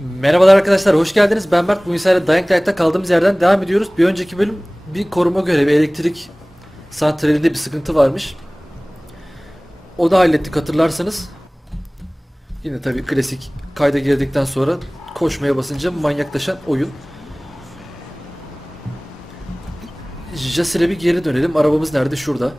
Merhabalar arkadaşlar, hoş geldiniz. Ben Mert. Bugün sizlerle Dying Light'ta kaldığımız yerden devam ediyoruz. Bir önceki bölüm bir koruma görevi, elektrik santralinde bir sıkıntı varmış. O da hallettik hatırlarsanız. Yine tabii klasik kayda girdikten sonra koşmaya basınca manyaklaşan oyun. Jasir'e bir geri dönelim. Arabamız nerede? Şurada.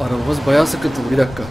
Arabamız bayağı sıkıntılı bir dakika.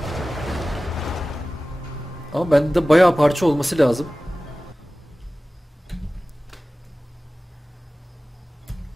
Ama bende bayağı parça olması lazım.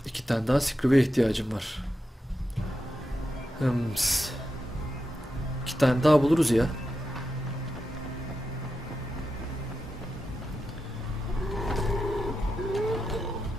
İki tane daha Screw'e ihtiyacım var. Hıms. İki tane daha buluruz ya.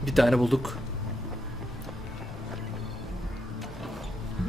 Bir tane bulduk.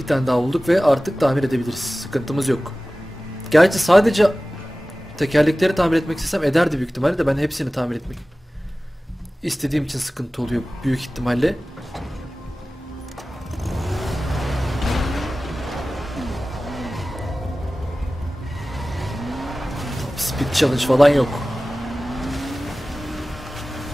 Bir tane daha bulduk ve artık tamir edebiliriz. Sıkıntımız yok. Gerçi sadece tekerlekleri tamir etmek istesem ederdi büyük ihtimalle de ben hepsini tamir etmek istediğim için sıkıntı oluyor büyük ihtimalle. Speed challenge falan yok.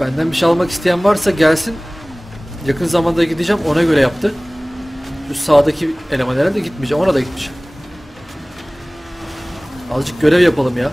Benden bir şey almak isteyen varsa gelsin. Yakın zamanda gideceğim ona göre yaptı. Şu sağdaki eleman herhalde gitmeyeceğim ona da gitmeyeceğim. Azıcık görev yapalım ya.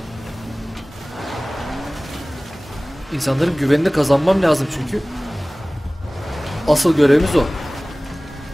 İnsanların güvenini kazanmam lazım çünkü. Asıl görevimiz o.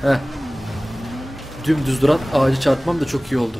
Heh. Dümdüz duran ağacı çarpmam da çok iyi oldu.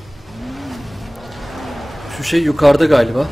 Şu şey yukarıda galiba.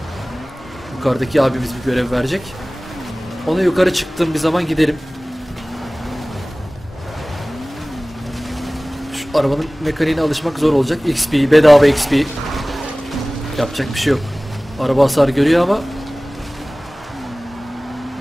Yukarıdaki abimiz bir görev verecek. Ona yukarı çıktığım bir zaman gidelim. Şu arabanın mekaniğine alışmak zor olacak. XP, bedava XP. Yapacak bir şey yok. Araba hasar görüyor ama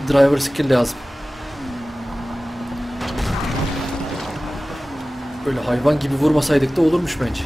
driver skill lazım. Böyle hayvan gibi vurmasaydık da olurmuş bence.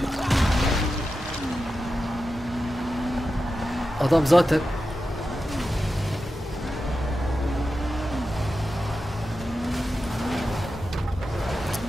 Adam zaten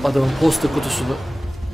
adamın posta kutusunu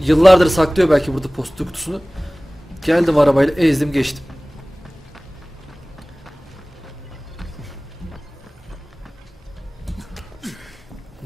yıllardır saklıyor belki burada posta kutusunu. Geldim arabayla ezdim geçtim.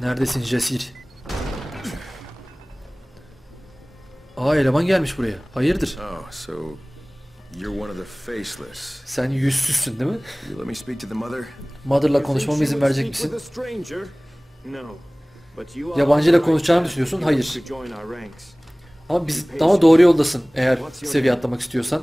Neredesin Jasir? Aa eleman gelmiş buraya. Hayırdır? Oh, so you're one of the faceless. Sen yüzsüzsün değil mi? You let me speak to the mother? Mother'la konuşmama izin verecek misin? Yabancıyla konuşacağını düşünüyorsun? Hayır. Ama biz ama doğru yoldasın eğer seviye atlamak istiyorsan.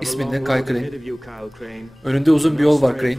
İsmin ne? Kyle Crane. Önünde uzun bir yol var Crane.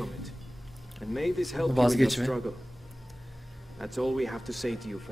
Vazgeçme. Vazgeçme.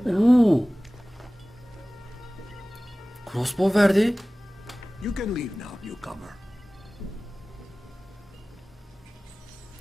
Vazgeçme. Oo. Crossbow verdi.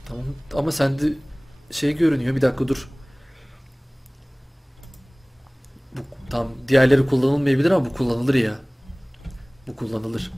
Tamam ama sende şey görünüyor. Bir dakika dur. Bu tam diğerleri kullanılmayabilir ama bu kullanılır ya. Bu kullanılır.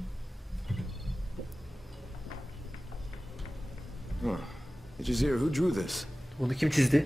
Jazir, who drew this? Bunu kim çizdi?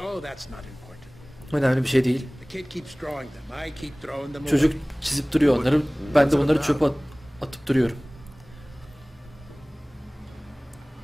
Oh, that's not important. Önemli bir şey değil. The kid keeps drawing them. I keep throwing them Çocuk çizip duruyor onları. Ben de bunları çöpe at- atıp duruyorum.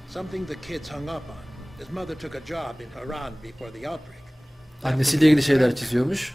Something the kid's hung up on. His mother took a job in Haran before the outbreak. Annesiyle ilgili şeyler çiziyormuş.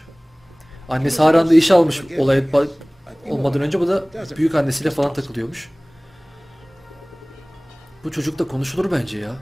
Annesi Haran'da iş almış olay olmadan önce bu da büyük annesiyle falan takılıyormuş. Bu çocuk da konuşulur bence ya.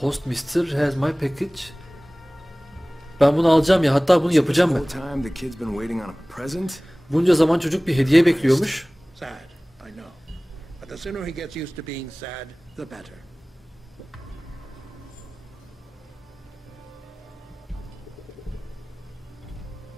Post Mister has my package. Ben bunu alacağım ya hatta bunu yapacağım ben. Bunca zaman çocuk bir hediye bekliyormuş. The sooner he gets used to being sad, the better.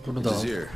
Bunu da al. Jazir,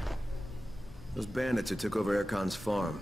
those bandits who took over Erkan's farm.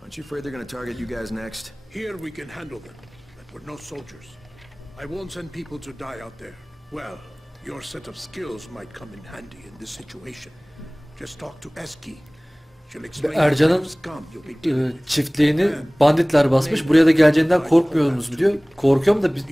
Aren't you afraid they're gonna target you guys next? Here we can handle them, but we're no soldiers. I won't send people to die out there. Well, Your set of skills might come in handy in this situation. Just talk to Eski. Ercan'ın e, çiftliğini banditler basmış. Buraya da geleceğinden korkmuyorsunuz diyor. Korkuyorum da biz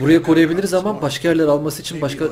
buraya koruyabiliriz ama başka yerler alması için başka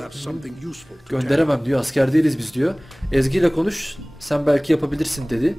gönderemem diyor. Asker değiliz biz diyor. Ezgi ile konuş. Sen belki yapabilirsin dedi.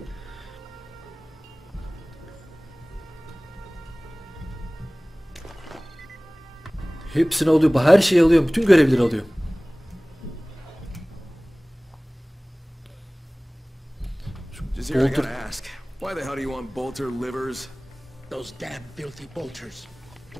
Hepsini alıyor. Her şeyi alıyor. Bütün görevleri alıyor. Jazir, I Bolter. gotta ask, why the hell do you want bolter livers? Those damn filthy bolters.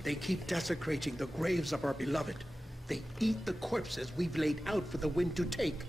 They keep desecrating the graves of our beloved. They eat the corpses we've laid out for the wind to take.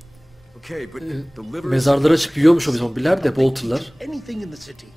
Okay, but the livers... Mezarlara çıkıp yiyormuş o zombiler de bolterlar. Anything in the city.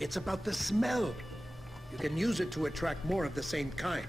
It's about the smell. You can use it to attract more of the same kind.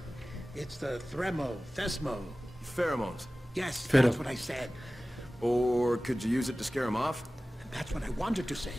It's the thremo, thesmo. Pheromones. Yes, Pheromone. that's what I said. Or could you use it to scare them off? That's what I wanted to say.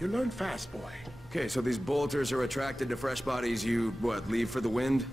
You learn fast, boy. Okay, so these bolters are attracted to fresh bodies you, what, leave for the wind?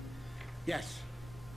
Yes.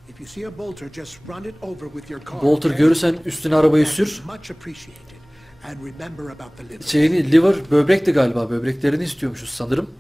If you see a bolter, just run it over with your car. Bolter görürsen üstüne arabayı sür. Much appreciated. And remember about the liver. Şeyini liver böbrekti galiba. Böbreklerini istiyormuşuz sanırım.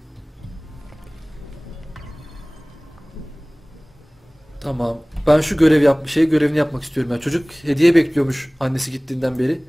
Tamam. Ben şu görev yap şey görevini yapmak istiyorum ya. Çocuk hediye bekliyormuş annesi gittiğinden beri.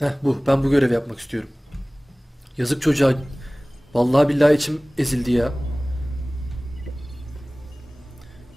Heh bu. Ben bu görevi yapmak istiyorum. Yazık çocuğa. Vallahi billahi içim ezildi ya.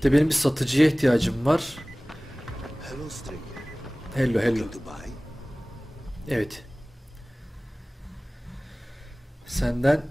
De benim bir satıcıya ihtiyacım var. Hello, stranger. Hello? Evet. Senden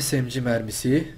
SMG mermisi,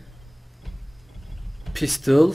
pistol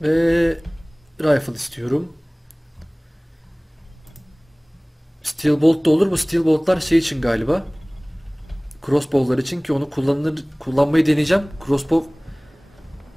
ve rifle istiyorum. Steel bolt da olur mu? Steel boltlar şey için galiba. Crossbow'lar için ki onu kullanır kullanmayı deneyeceğim. Crossbow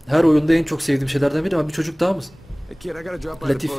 her oyunda en çok sevdiğim şeylerden biri ama bir çocuk daha mı? Hey kid, I gotta drop by Latif. uh.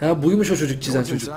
Ha buymuş o çocuk çizen çocuk.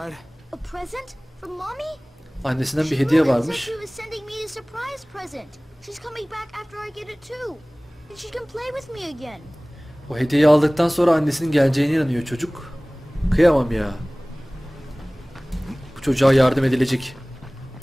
Annesinden bir hediye varmış. O hediyeyi aldıktan sonra annesinin geleceğine inanıyor çocuk. Kıyamam ya. Çocuğa yardım edilecek.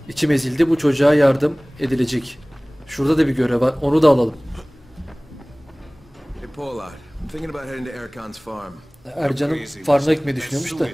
İçim ezildi bu çocuğa yardım edilecek. Şurada da bir görev var. Onu da alalım. Hey Pollard, I'm thinking about heading to Erkan's farm. Ercan'ın farmına gitmeyi düşünüyormuş da.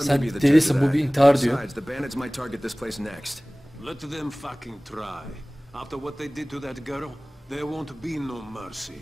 Sen delisin, bu bir intihar diyor. Besides, the bandits might target this place next. Let them fucking try. After what they did to that girl, there won't be no mercy.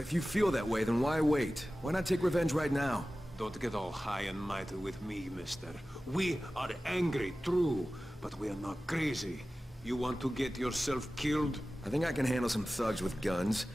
İf you feel that way, then why wait? Why not take revenge right now? Don't get all high and mighty with me, mister. We are angry, true, but we are not crazy. You want to get yourself killed? I think I can handle some thugs with guns.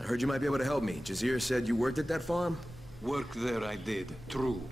I heard you might be able to help me. Jazir said you worked at that farm? Work there I did, true.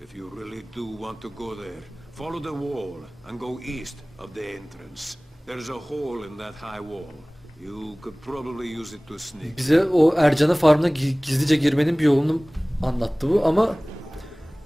If you really do want to go there, follow the wall and go east of the entrance. There's a hole in that high wall. You could probably use it to sneak. Bize o Ercan'ın farmına gizlice girmenin bir yolunu anlattı bu ama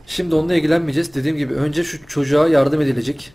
şimdi onunla ilgilenmeyeceğiz. Dediğim gibi önce şu çocuğa yardım edilecek.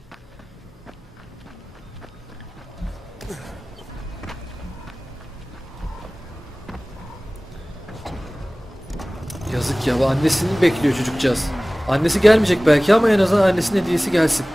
Yazık ya annesini bekliyor çocukcağız. Annesi gelmeyecek belki ama en azından annesinin hediyesi gelsin.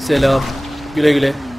Selam. Güle güle.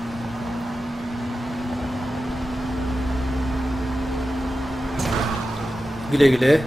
Güle güle.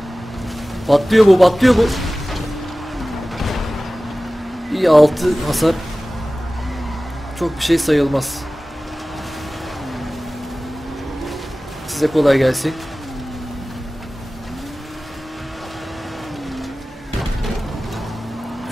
Patlıyor bu, patlıyor bu. İyi altı hasar. Çok bir şey sayılmaz. Size kolay gelsin.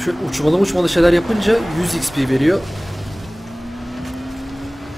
Şöyle uçmalı uçmalı şeyler yapınca 100 XP veriyor.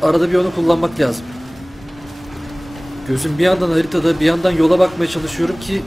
Arada bir onu kullanmak lazım. Gözüm bir yandan haritada bir yandan yola bakmaya çalışıyorum ki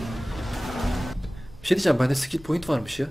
bir şey diyeceğim bende skill point varmış ya.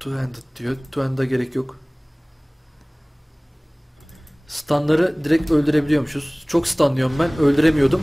Two-handed diyor. Two-handed'a gerek yok. Stunları direkt öldürebiliyormuşuz. Çok stunlıyorum ben. Öldüremiyordum.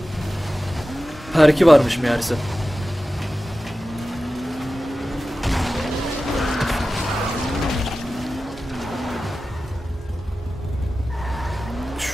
Perki varmış meğerse.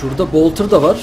Şurada Bolter da var.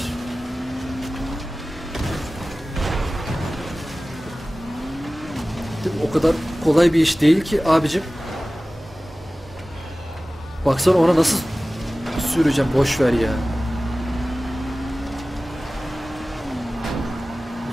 O kadar kolay bir iş değil ki abicim. Baksana ona nasıl süreceğim boş ver ya.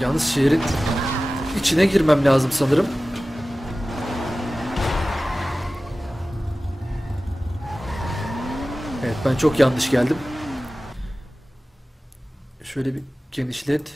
Yalnız şehrin içine girmem lazım sanırım. Evet ben çok yanlış geldim. Şöyle bir genişlet.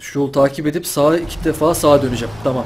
Şu yolu takip edip sağa iki defa sağa döneceğim. Tamam.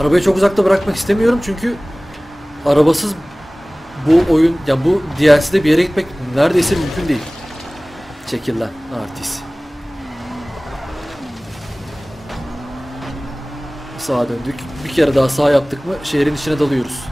Arabayı çok uzakta bırakmak istemiyorum çünkü arabasız bu oyun ya bu DLC'de bir yere gitmek neredeyse mümkün değil. Çekil lan artist. Sağa döndük. Bir kere daha sağ yaptık mı şehrin içine dalıyoruz.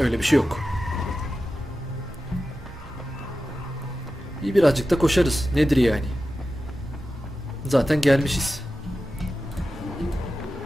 Öyle bir şey yok. İyi birazcık da koşarız. Nedir yani? Zaten gelmişiz.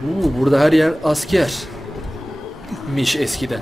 Uuu burada her yer asker. Miş eskiden.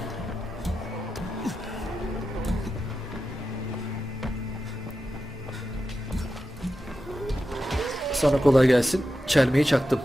Sana kolay gelsin. Çelmeyi çaktım.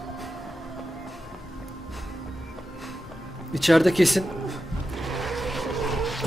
İçeride kesin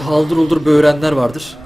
haldır uldur böğrenler vardır.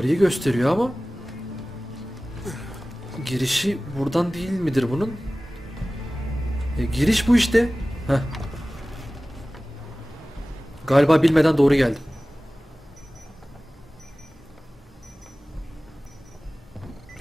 Yukarıyı gösteriyor ama girişi buradan değil midir bunun? E, giriş bu işte. Heh. Galiba bilmeden doğru geldim.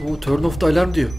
Oo, turn off the alarm diyor.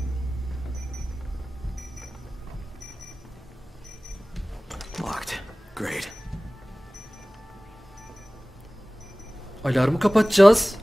Locked. Great. Alarmı kapatacağız.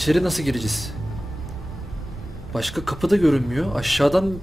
İçeri nasıl gireceğiz? Başka kapı da görünmüyor. Aşağıdan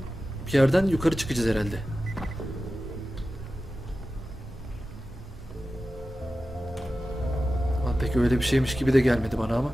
bir yerden yukarı çıkacağız herhalde. Ama pek öyle bir şeymiş gibi de gelmedi bana ama.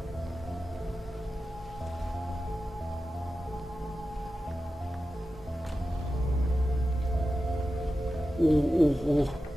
Oh oh oh.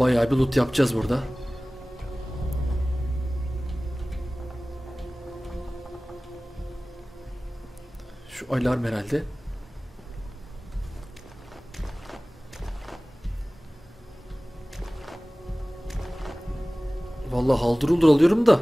Bayağı bir loot yapacağız burada. Şu alarm herhalde. Vallahi haldır uldur alıyorum da.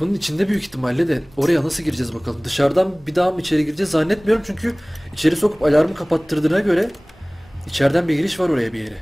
Kapının içinde büyük ihtimalle de oraya nasıl gireceğiz bakalım. Dışarıdan bir daha mı içeri gireceğiz zannetmiyorum çünkü içeri sokup alarmı kapattırdığına göre içeriden bir giriş var oraya bir yere.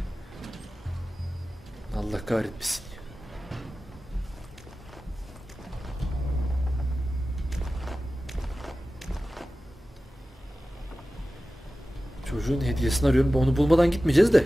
Allah kahretmesin. Çocuğun hediyesini arıyorum. Onu bulmadan gitmeyeceğiz de.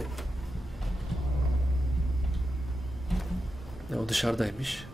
Ne o dışarıdaymış.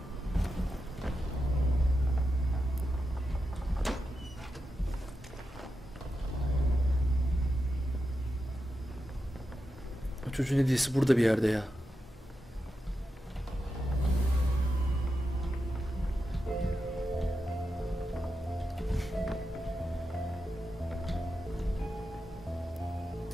Çocuğun hediyesi burada bir yerde ya.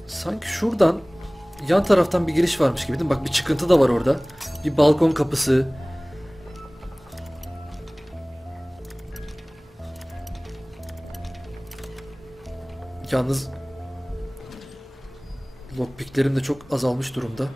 Sanki şuradan yan taraftan bir giriş varmış gibi değil mi? Bak bir çıkıntı da var orada. Bir balkon kapısı. Yalnız lockpicklerim de çok azalmış durumda.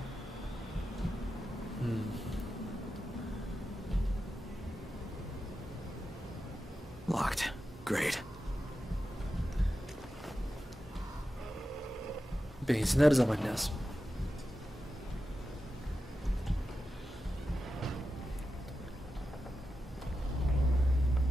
Locked. Great. Benzin her zaman lazım.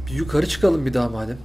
Bir yukarı çıkalım bir daha madem.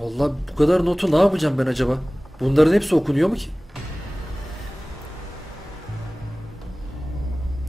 Vallahi bu kadar notu ne yapacağım ben acaba? Bunların hepsi okunuyor mu ki?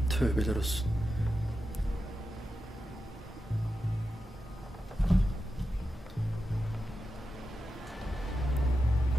Tövbeler olsun.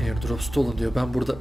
Airdrop stolen diyor. Ben burada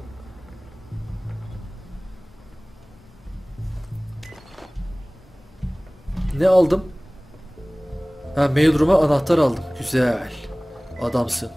Ne aldım? Ha mailroom'a anahtar aldım. Güzel. Adamsın.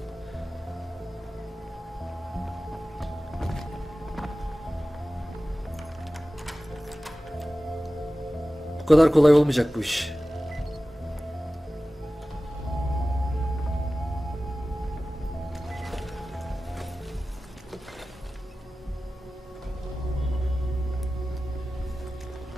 Bu kadar kolay olmayacak bu iş.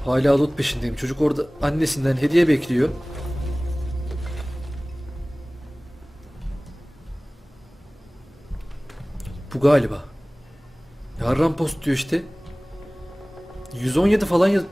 Hala loot peşindeyim. Çocuk orada annesinden hediye bekliyor. Galiba. Yarram post diyor işte. 117 falan yaz...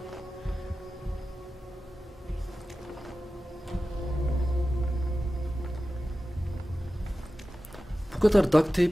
Bu kadar duct tape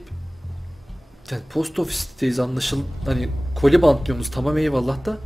yani post ofisteyiz anlaşıl hani koli bantlıyorsunuz tamam eyvallah da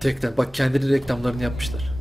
Tekrar bak kendini reklamlarını yapmışlar.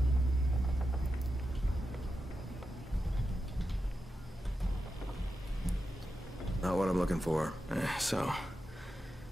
Looking for. Eh, so,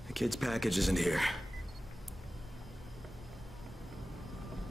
the kid's package isn't here.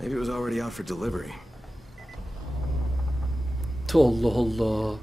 Maybe it was already out for delivery. Allah Allah.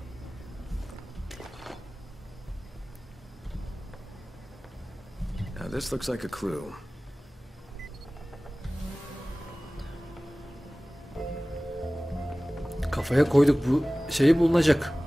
Now this looks like a clue. Kafaya koyduk bu şeyi bulunacak.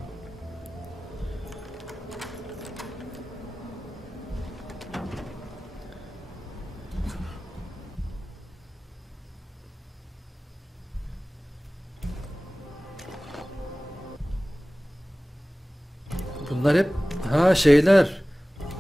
Bunlar hep ha şeyler.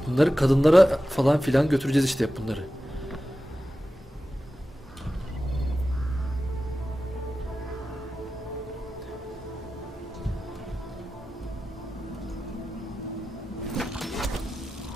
Bunları kadınlara falan filan götüreceğiz işte hep bunları.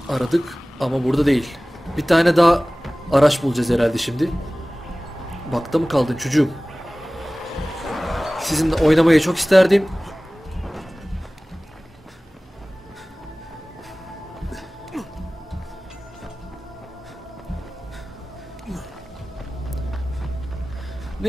Aradık ama burada değil. Bir tane daha araç bulacağız herhalde şimdi. Bakta mı kaldın çocuğum? Sizinle oynamayı çok isterdim.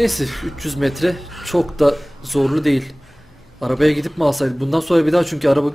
Neyse 300 metre çok da zorlu değil. Arabaya gidip mi alsaydık? Bundan sonra bir daha çünkü araba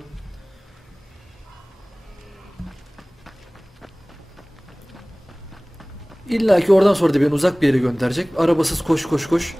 İlla ki oradan sonra da beni uzak bir yere gönderecek. Arabasız koş koş koş.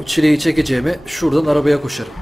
O çileyi çekeceğime şuradan arabaya koşarım.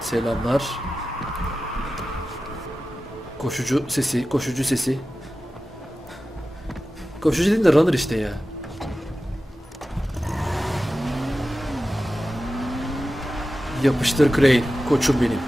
Selamlar. Koşucu sesi, koşucu sesi. Koşucu değil de runner işte ya. Yapıştır Crane, koçum benim.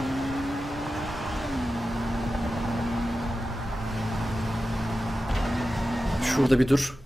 Şurada bir dur.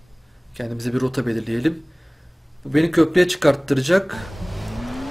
Kendimize bir rota belirleyelim. Bu beni köprüye çıkarttıracak.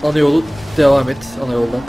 Ana yolu devam et. Ana yoldan.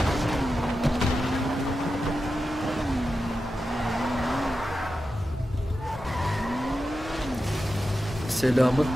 Selamın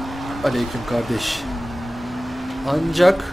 aleyküm kardeş. Ancak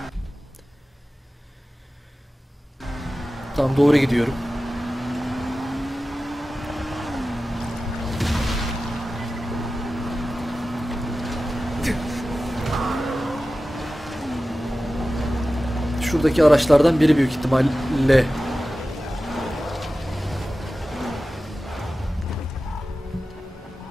tam doğru gidiyorum. Şuradaki araçlardan biri büyük ihtimalle.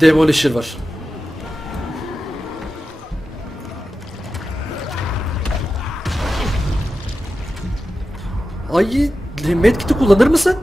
Demolisher var. Ay, medkit'i kullanır mısın?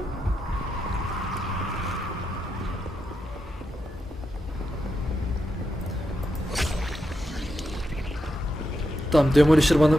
Tamam Demolisher bana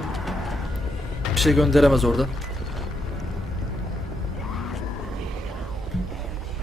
bir şey gönderemez orada.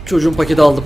Çocuğun paketi aldım.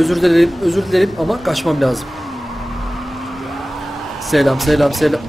Özür dilerim, özür dilerim ama kaçmam lazım. Selam, selam, selam.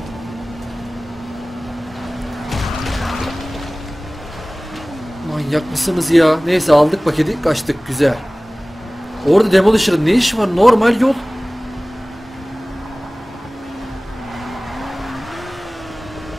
Manyak mısınız ya? Neyse aldık paketi, kaçtık. Güzel. Orada Demolisher'ın ne işi var? Normal yol.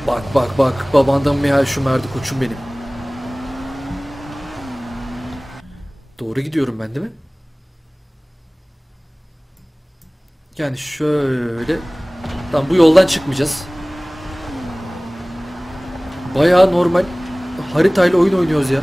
Bak bak bak. Babandan Mihal Şumer'di koçum benim. Doğru gidiyorum ben değil mi? Yani şöyle. Tamam bu yoldan çıkmayacağız. Bayağı normal haritayla oyun oynuyoruz ya.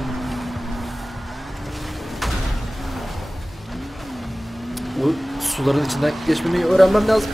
Bu suların içinden geçmemeyi öğrenmem lazım.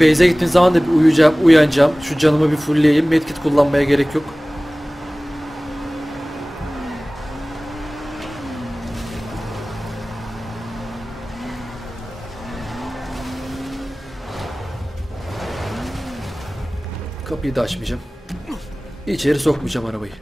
Beyze gittiğim zaman da bir uyuyacağım, uyanacağım. Şu canımı bir fullleyeyim. Medkit kullanmaya gerek yok. Da açmayacağım. İçeri sokmayacağım arabayı.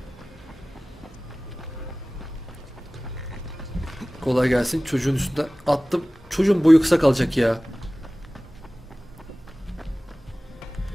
Kolay gelsin. Çocuğun üstünden attım. Çocuğun boyu kısa kalacak ya.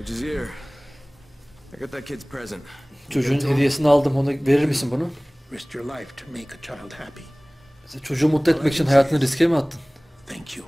Jazeer, I got that kid's present. Çocuğun hediyesini aldım. Ona verir misin bunu? Risked your life to make a child happy. Sen çocuğu mutlu etmek için hayatını riske mi attın? Thank you.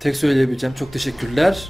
Tek söyleyebileceğim çok teşekkürler.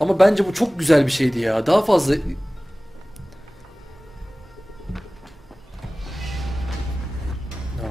Ama bence bu çok güzel bir şeydi ya. Daha fazla... Ha,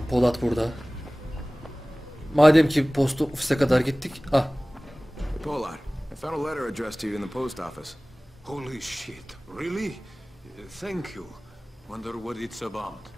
Polat burada. Madem ki posta ofise kadar gittik. Ah Polat, I found a letter addressed to you in the post office. Holy shit, really? Thank you. Wonder what it's about.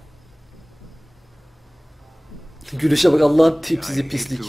gülüşe bak Allah'ın tipsizi pislik.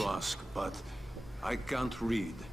I can't read.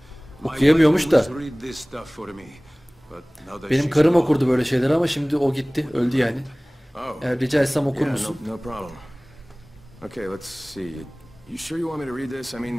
Okuyamıyormuş da. Benim karım okurdu böyle şeyleri ama şimdi o gitti. Öldü yani. Eğer rica etsem okur musun?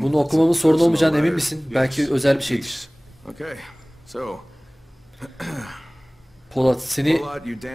Bunu okumamın sorun olmayacağına emin misin? Belki özel bir şeydir. Polat seni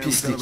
pislik.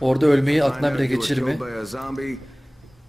Orada ölmeyi aklına bile geçirme.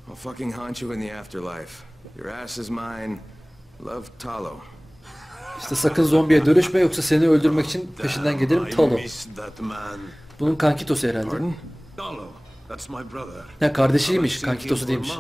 I'll fucking haunt you in the afterlife. Your ass is mine. Love, Talo. İşte sakın zombiye dönüşme yoksa seni öldürmek için peşinden gelirim Talo. Bunun kankitosu herhalde. Ha kardeşiymiş, kankitosu değilmiş.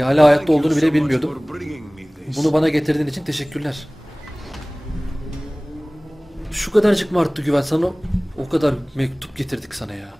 Hala hayatta olduğunu bile bilmiyordum. Bunu bana getirdiğin için teşekkürler. Şu kadarcık mı arttı güven sana? O kadar mektup getirdik sana ya.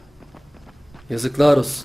Yazıklar olsun.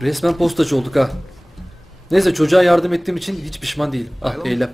Resmen postacı olduk ha. Neyse çocuğa yardım ettiğim için hiç pişman değilim. Ah eylem.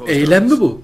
Uh, Eylem mi bu?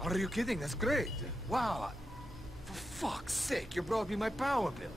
Are you kidding? That's great. Wow. For fuck's sake, you brought me my power bill.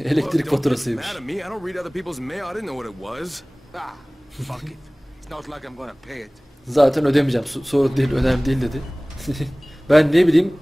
Elektrik faturasıymış. I don't read other people's mail. I didn't know what it was. Ah, fuck it. It's not like I'm gonna pay it. Zaten ödemeyeceğim. So- Sorun değil, önemli değil dedi. ben ne bileyim.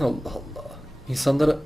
Allah Allah. İnsanlara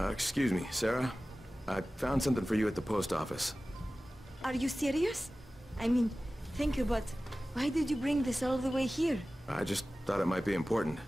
Uh, excuse me, Sarah. I found something for you at the post office. Are you serious? I mean, thank you, but why did you bring this all the way here? I just thought it might be important.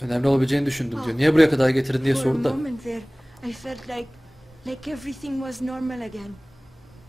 önemli olabileceğini düşündüm diyor. Niye buraya kadar getirdin diye For a sordu da. moment there, I felt like, like everything was normal again.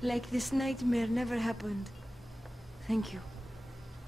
Like this nightmare never happened. Thank you.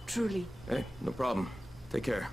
Truly. Hey, no problem. Take care.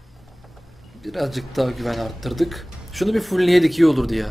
Birazcık daha güven arttırdık. Şunu bir fullleyedik iyi olurdu ya.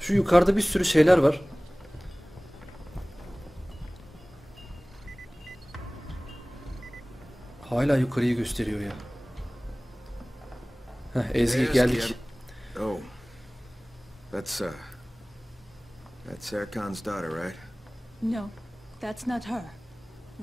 Şu yukarıda bir sürü şeyler var. Hala yukarıyı gösteriyor ya. Heh, Ezgi geldik. Oh. That's, uh... That's Erkan's daughter, right? No, that's not her.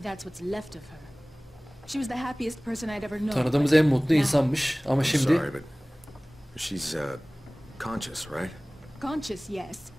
That's what's left of her. She was the happiest person I'd ever known. Tanıdığımız en mutlu insanmış ama I'm şimdi sorry, but... She's, uh... Conscious, right? Conscious, yes.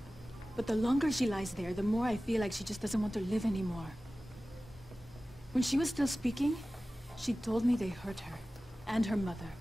But the longer she lies there, the more I feel like she just doesn't want to live anymore. When she was still speaking, she told me they hurt her. And her mother.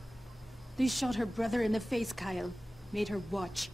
They shot her brother in the face, Kyle. Made her watch.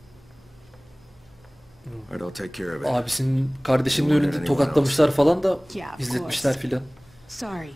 Alright, I'll take care of it. Abisinin kardeşinin önünde tokatlamışlar falan da Yeah, izletmişler filan. Sorry.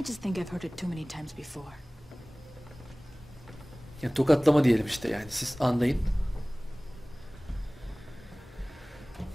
I just think I've heard it too many times before. Yani tokatlama diyelim işte yani siz anlayın.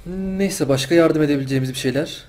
Neyse başka yardım edebileceğimiz bir şeyler.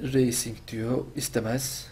Racing diyor. istemez.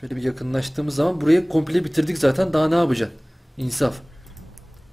Şöyle bir yakınlaştığımız zaman burayı komple bitirdik zaten. Daha ne yapacaksın? İnsaf.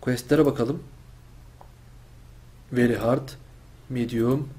Questlere bakalım. Very hard. Medium.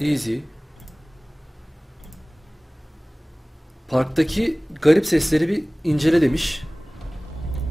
Easy. Parktaki garip sesleri bir incele demiş.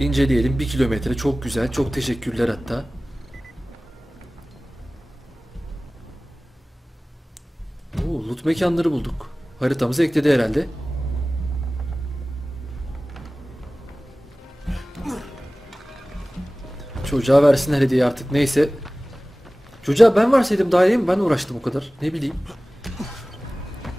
İnceleyelim. Bir kilometre. Çok güzel. Çok teşekkürler hatta. Oo, loot mekanları bulduk. Haritamıza ekledi herhalde. Çocuğa versinler hediye artık. Neyse. Çocuğa ben varsaydım daha iyi mi? Ben uğraştım o kadar. Ne bileyim.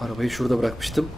Arabayı şurada bırakmıştım.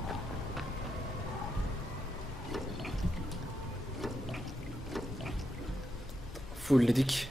Fullledik.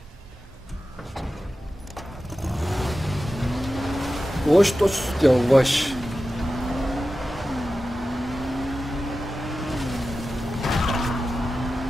Hoş dost yavaş.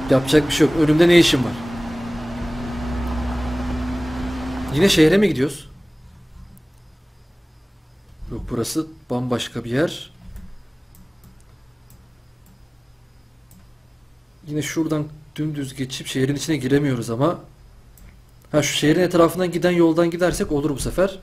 Yapacak bir şey yok. Önümde ne işim var? Yine şehre mi gidiyoruz? Yok burası bambaşka bir yer. Yine şuradan dümdüz geçip şehrin içine giremiyoruz ama. Ha şu şehrin etrafından giden yoldan gidersek olur bu sefer.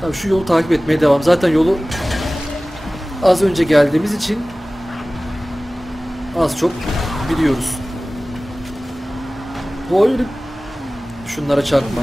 Tamam şu yolu takip etmeye devam. Zaten yolu az önce geldiğimiz için az çok biliyoruz. Bu şunlara çarpma.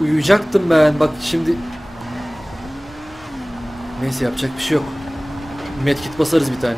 Uyuyacaktım ben. Bak şimdi Neyse yapacak bir şey yok. Medkit basarız bir tane.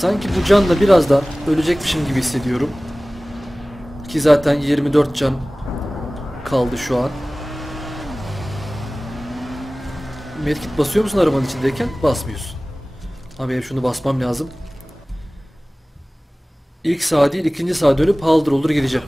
Sanki bu canla biraz da ölecekmişim gibi hissediyorum. Ki zaten 24 can kaldı şu an. Medkit basıyor musun arabanın içindeyken? Basmıyorsun. Abi benim şunu basmam lazım. İlk sağa değil ikinci sağa dönüp haldır olur gideceğim.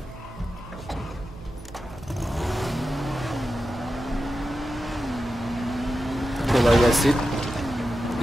Kolay gelsin.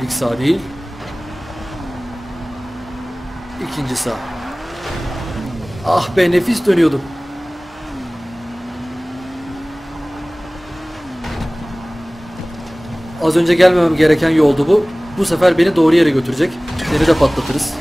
İlk sağ değil. İkinci sağ. Ah be nefis dönüyordum. Az önce gelmemem gereken yoldu bu. Bu sefer beni doğru yere götürecek. Seni de patlatırız.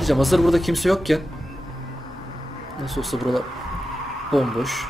Bir şey hazır burada kimse yokken Nasıl olsa buralar bomboş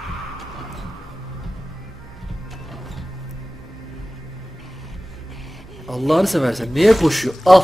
Allah'ını seversen neye koşuyor? Al.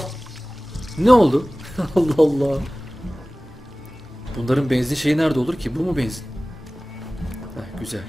Ne oldu? Allah Allah. Bunların benzin şeyi nerede olur ki? Bu mu benzin? Heh, güzel.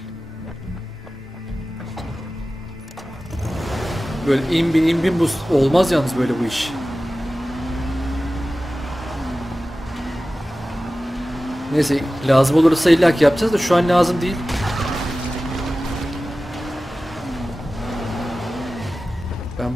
Böyle imbin imbin bu olmaz yalnız böyle bu iş. Neyse lazım olursa illa ki yapacağız da şu an lazım değil.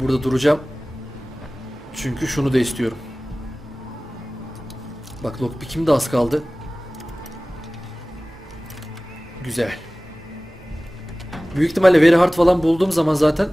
Burada duracağım. Çünkü şunu da istiyorum. Bak lockpick'im de az kaldı. Güzel. Büyük ihtimalle very hard falan bulduğum zaman zaten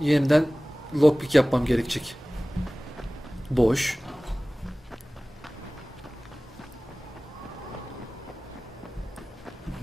yeniden lockpick yapmam gerekecek. Boş.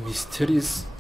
Mysterious.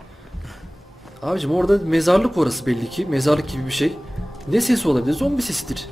Abicim orada mezarlık orası belli ki. Mezarlık gibi bir şey. Ne sesi olabilir? Zombi sesidir.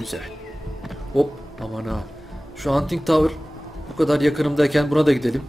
Güzel. Hop aman ha. Şu Hunting Tower bu kadar yakınımdayken buna da gidelim.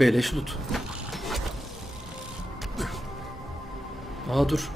Beleş loot. Aa dur.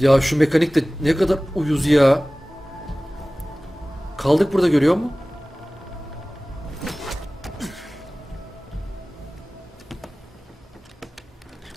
Ya şu mekanik de ne kadar uyuz ya. Kaldık burada görüyor mu?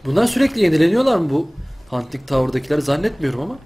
Bunlar sürekli yenileniyorlar mı bu Hunting Tower'dakiler zannetmiyorum ama.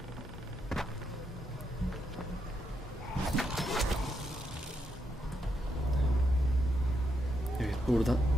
Evet buradan.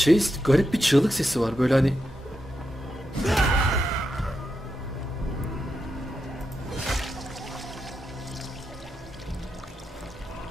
Şey garip bir çığlık sesi var böyle hani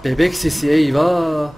Bebek sesi eyvah.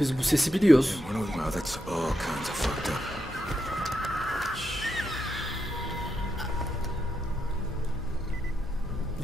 Biz bu sesi biliyoruz.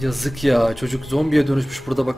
Yazık ya çocuk zombiye dönüşmüş burada bak.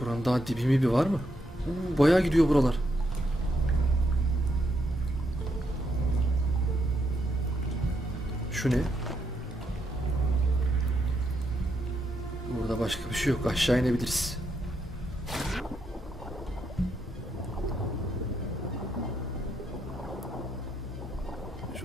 Buranın daha dibi mi bir var mı? Oo, bayağı gidiyor buralar. Şu ne? Burada başka bir şey yok. Aşağı inebiliriz.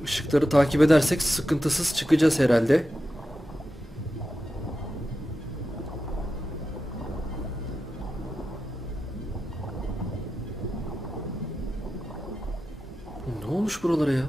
Şu ışıkları takip edersek sıkıntısız çıkacağız herhalde. Ne olmuş buralara ya?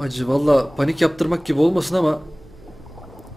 Acı valla panik yaptırmak gibi olmasın ama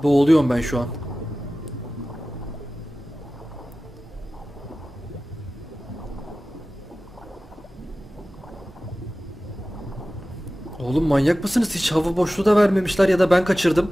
boğuluyorum ben şu an. Manyak mısınız? Hiç hava boşluğu da vermemişler ya da ben kaçırdım.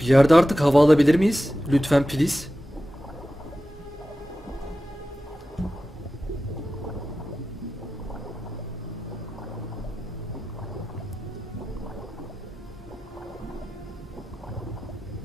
Bir yerde artık hava alabilir miyiz? Lütfen please.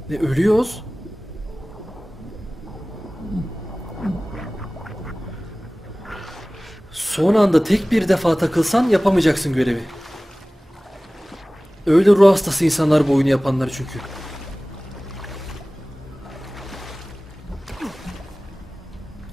Ne ölüyoruz? Son anda tek bir defa takılsan yapamayacaksın görevi. Öyle ruh hastası insanlar bu oyunu yapanlar çünkü.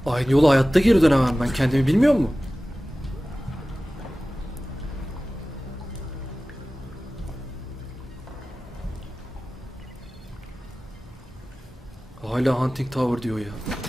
Aynı yola hayatta geri dönemem ben kendimi bilmiyor mu? Hala Hunting Tower diyor ya.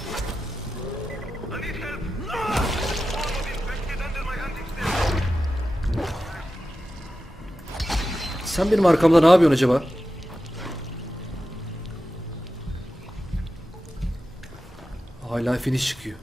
Sen benim arkamda ne yapıyorsun acaba? Hala finish çıkıyor.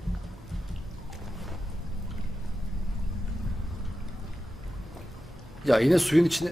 Ya yine suyun içine...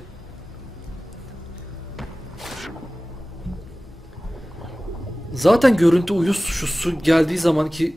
Zaten görüntü uyuz şu su geldiği zamanki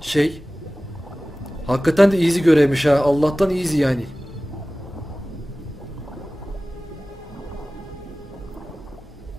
şey Hakikaten de easy görevmiş ha. Allah'tan easy yani.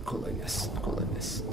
Kolay gelsin, kolay gelsin.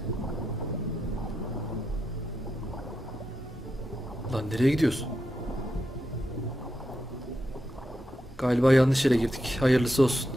Lan nereye gidiyorsun? Galiba yanlış yere girdik. Hayırlısı olsun.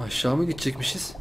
Aşağı mı gidecekmişiz?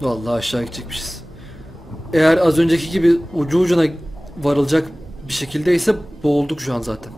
Vallahi aşağı gidecekmişiz. Eğer az önceki gibi ucu ucuna varılacak bir şekildeyse boğulduk şu an zaten.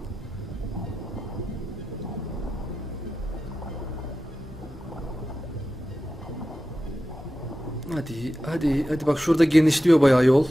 Hadi, hadi, hadi bak şurada genişliyor bayağı yol.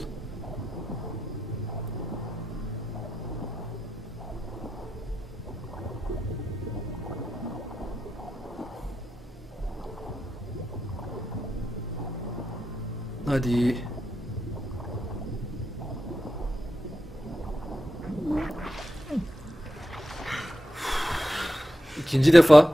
İkinci defa.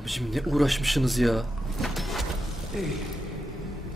Abicim ne uğraşmışsınız ya.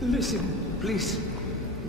Listen, please.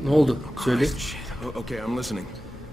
Ne oldu? Söyle. Shit. O- okay, I'm listening.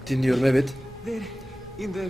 Dinliyorum evet. There, in there.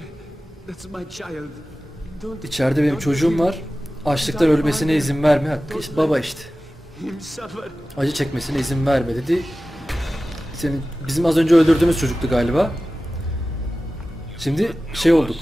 That's my child. Don't İçeride benim çocuğum var. Açlıktan ölmesine izin verme. Baba işte. Acı çekmesine izin verme dedi. Senin bizim az önce öldürdüğümüz çocuktu galiba. Şimdi şey olduk.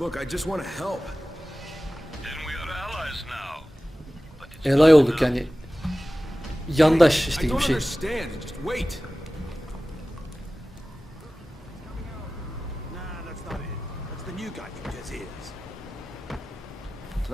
Look, I just want to help. Elay olduk yani. Yandaş işte gibi şey.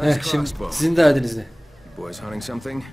Heh, şimdi sizin derdiniz ne? Boys hunting something?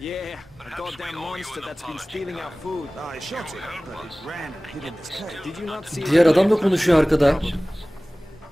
Yeah, a Perhaps goddamn we owe you monster that's been stealing our food. Ah, I shot it, but it ran and hid in this cave. Did you not see Diğer adam da konuşuyor arkada.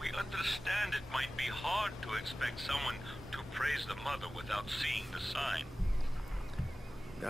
We understand it might be hard to expect someone to praise the mother without seeing the sign.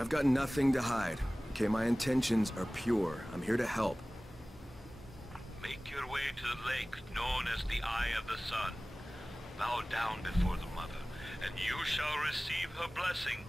I've got nothing to hide. Okay, my intentions are pure. I'm here to help. Make your way to the lake known as the Eye of the Sun. Bow down before the mother, and you shall receive her blessing.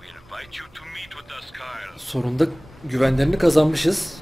We invite you to meet with us, Kyle. Sonunda güvenlerini kazanmışız.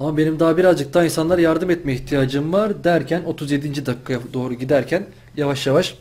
Ama benim daha birazcık daha insanlara yardım etme ihtiyacım var derken 37. dakikaya doğru giderken yavaş yavaş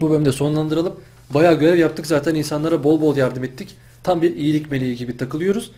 bu bölümü de sonlandıralım. Bayağı görev yaptık zaten insanlara bol bol yardım ettik. Tam bir iyilik meleği gibi takılıyoruz.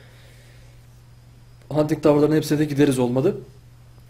Hunting tavırlarının hepsine de gideriz olmadı.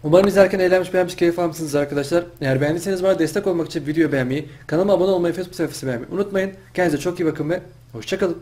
Umarım izlerken eğlenmiş beğenmiş keyif almışsınız arkadaşlar. Eğer beğendiyseniz bana destek olmak için video beğenmeyi, kanalıma abone olmayı, Facebook sayfası beğenmeyi unutmayın. Kendinize çok iyi bakın ve hoşçakalın.